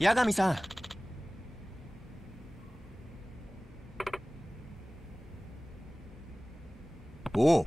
八神さん。おう。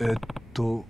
えっと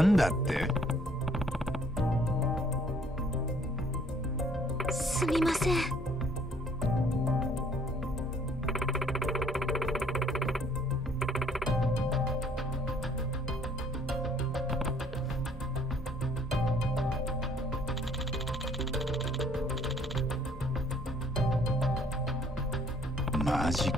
なんだって？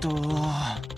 と。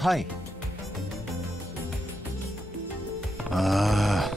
はいああ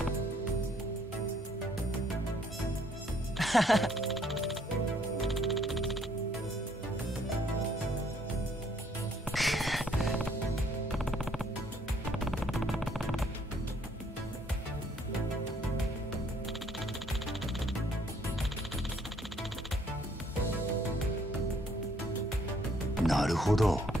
なるほど。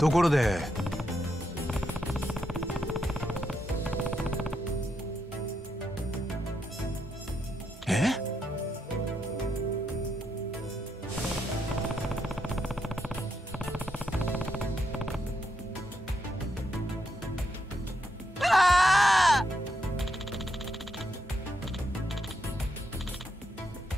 ところで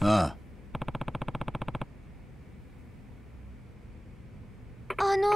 あああの。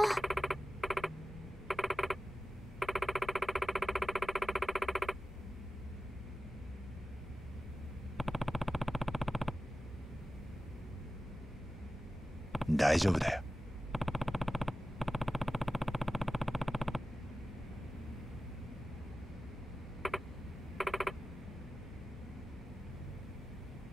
大丈夫だよ。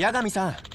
八神さん。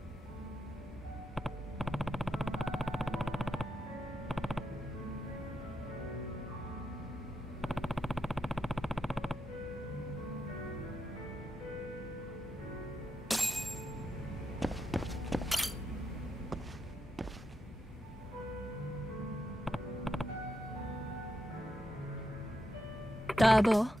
ターボー。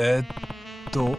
えっと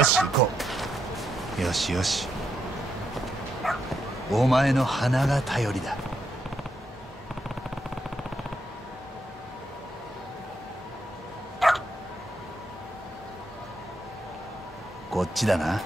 よし行こう。よしよし。お前の鼻が頼りだ。こっちだな。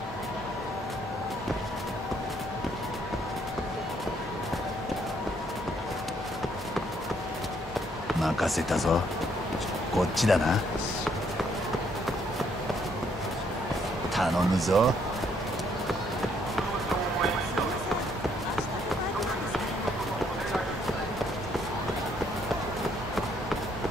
任せたぞ。こっちだな。頼むぞ。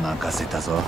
任せたぞ。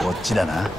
こっちだな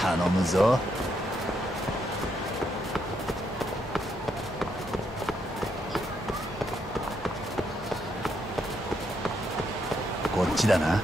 頼むぞこっちだな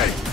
Ready.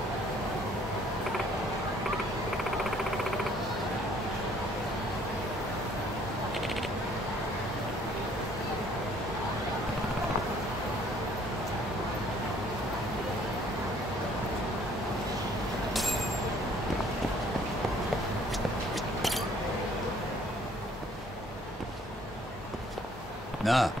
な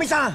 神さん。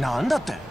なんだって？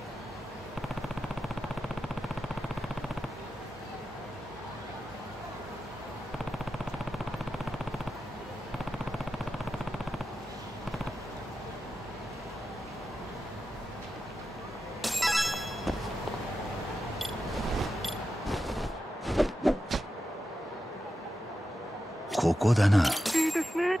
ここだな。うん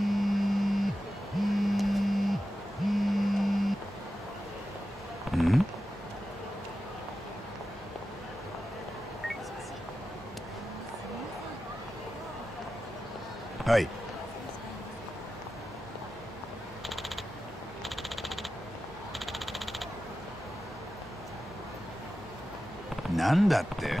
なんだって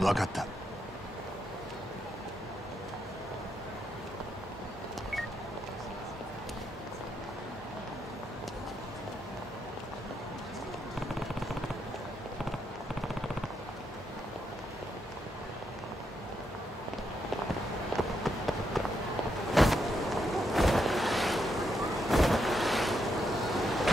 わかった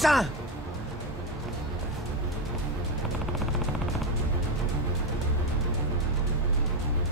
八神さん。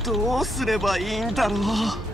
どうすればいいんだろう。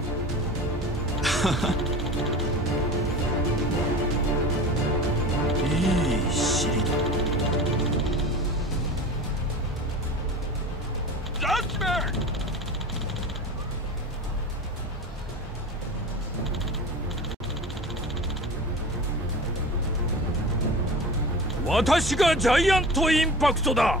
私がジャイアントインパクトだ。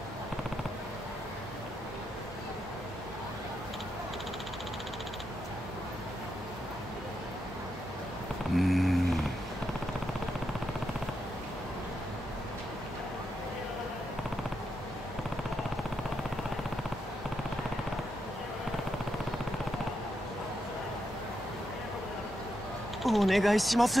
お願いします。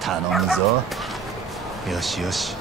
頼むぞ。よしよし。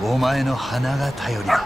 お前の鼻が頼りだ。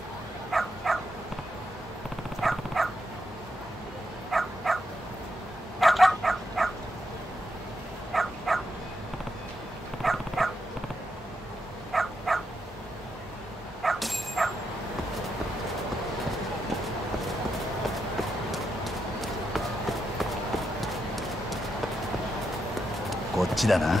だな。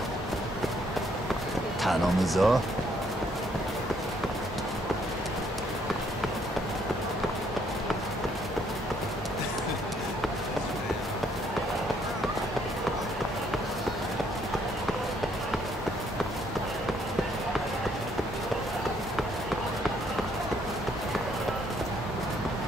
頼むぞ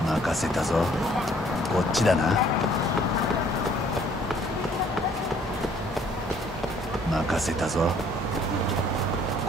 任せたぞこっちだな任せたぞ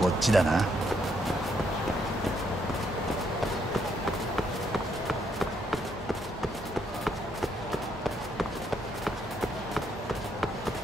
こっちだな。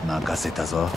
任せたぞ。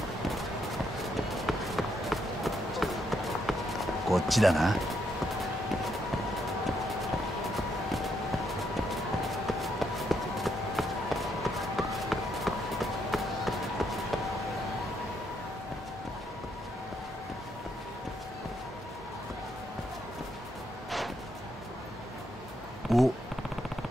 こっちだな。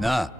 な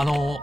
あの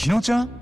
きのちゃん？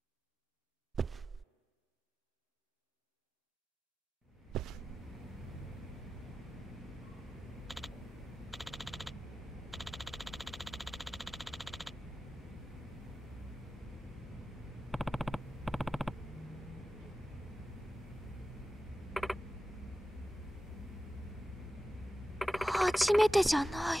初めてじゃない。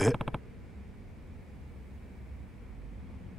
え？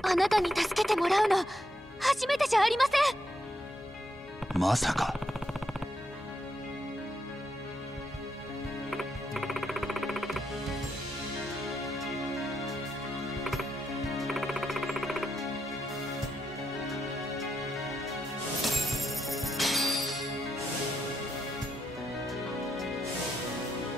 あなたに助けてもらうの初めてじゃありません。まさか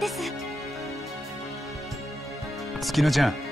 と出会えたんです。月乃ちゃん。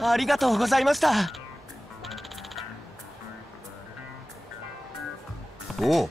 ありがとうございました。おお